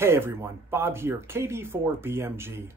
Hey everyone, Bob here, KD4BMG.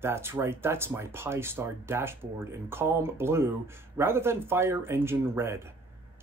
That's right, that's my Pi-Star dashboard in calm blue rather than fire engine red.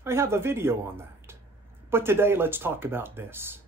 I have a video on that. But today let's talk about this.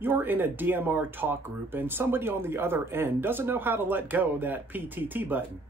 You're in a DMR talk group and somebody on the other end doesn't know how to let go that PTT button.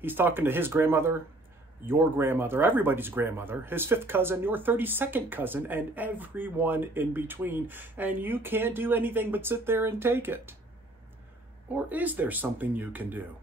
He's talking to his grandmother, your grandmother, everybody's grandmother, his fifth cousin, your 32nd cousin, and everyone in between, and you can't do anything but sit there and take it. Or is there something you can do?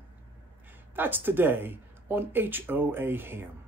That's today on HOA Ham.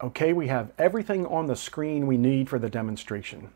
Okay, we have everything on the screen we need for the demonstration.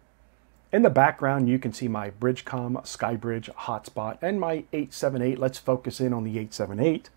In the background, you can see my Bridgecom SkyBridge hotspot and my 878. Let's focus in on the 878.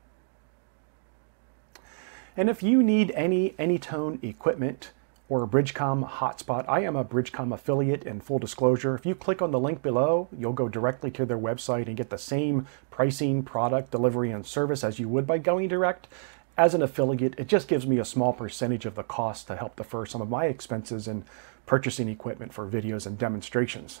And if you need any Anytone equipment or a Bridgecom hotspot, I am a Bridgecom affiliate in full disclosure. If you click on the link below, you'll go directly to their website and get the same pricing, product, delivery, and service as you would by going direct. As an affiliate, it just gives me a small percentage of the cost to help defer some of my expenses in purchasing equipment for videos and demonstrations.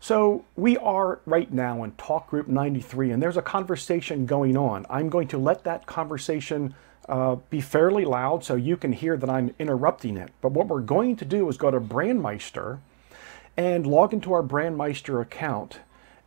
So we are right now in talk group 93 and there's a conversation going on. I'm going to let that conversation uh, be fairly loud so you can hear that I'm interrupting it. But what we're going to do is go to Brandmeister and log into our Brandmeister account.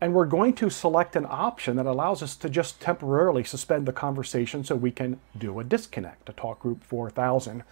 And we're going to select an option that allows us to just temporarily suspend the conversation so we can do a disconnect, a talk group 4000.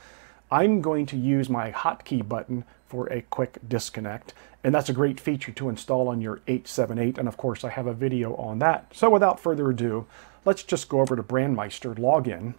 I'm going to use my hotkey button for a quick disconnect. And that's a great feature to install on your 878. And of course, I have a video on that. So without further ado, let's just go over to Brandmeister, log in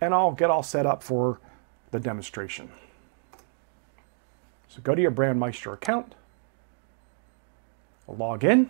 and I'll get all set up for the demonstration. So go to your Brandmeister account, log in,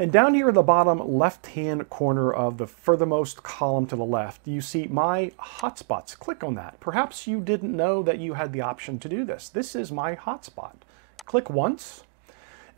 And down here at the bottom left-hand corner of the furthermost column to the left, you see My Hotspots. Click on that. Perhaps you didn't know that you had the option to do this. This is My Hotspot. Click once,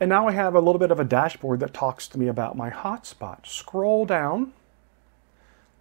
and now I have a little bit of a dashboard that talks to me about my hotspot. Scroll down.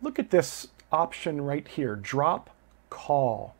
Look at this option right here, drop call.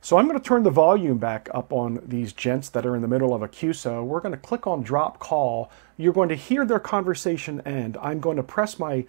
So I'm going to turn the volume back up on these gents that are in the middle of a QSO. We're going to click on drop call. You're going to hear their conversation end. I'm going to press my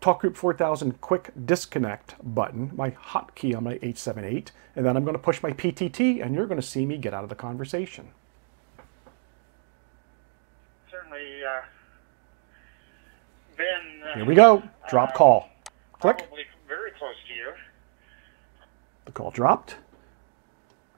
Talk Group 4000 quick disconnect button, my hotkey on my 878, and then I'm going to push my PTT and you're going to see me get out of the conversation. Certainly, uh, been. Uh, Here we go. Drop uh, call. Click. Probably very close to you. The call dropped.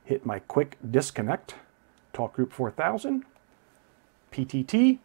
Hit my quick disconnect. Talk group 4000. PTT.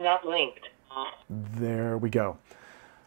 Not linked. There we go.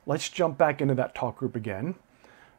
Let's jump back into that talk group again.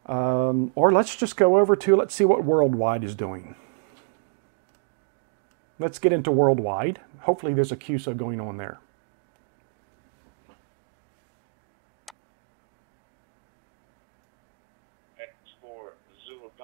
Um, or let's just go over to, let's see what Worldwide is doing. Let's get into worldwide. Hopefully there's a QSO going on there.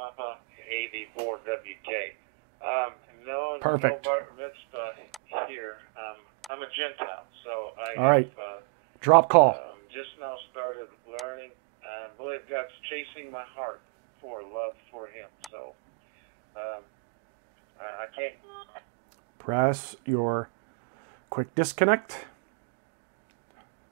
Papa AV4WK. Um, no, Perfect. no mitzvah here. Um, I'm a Gentile, so I All right. Have, uh, Drop call. Um, just now started learning. I believe God's chasing my heart for love for Him. So um, I, I can't press your quick disconnect.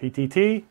PTT.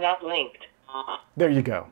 Not linked. There you go.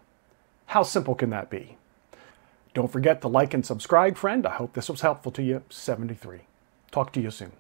How simple can that be? Don't forget to like and subscribe, friend. I hope this was helpful to you. 73. Talk to you soon.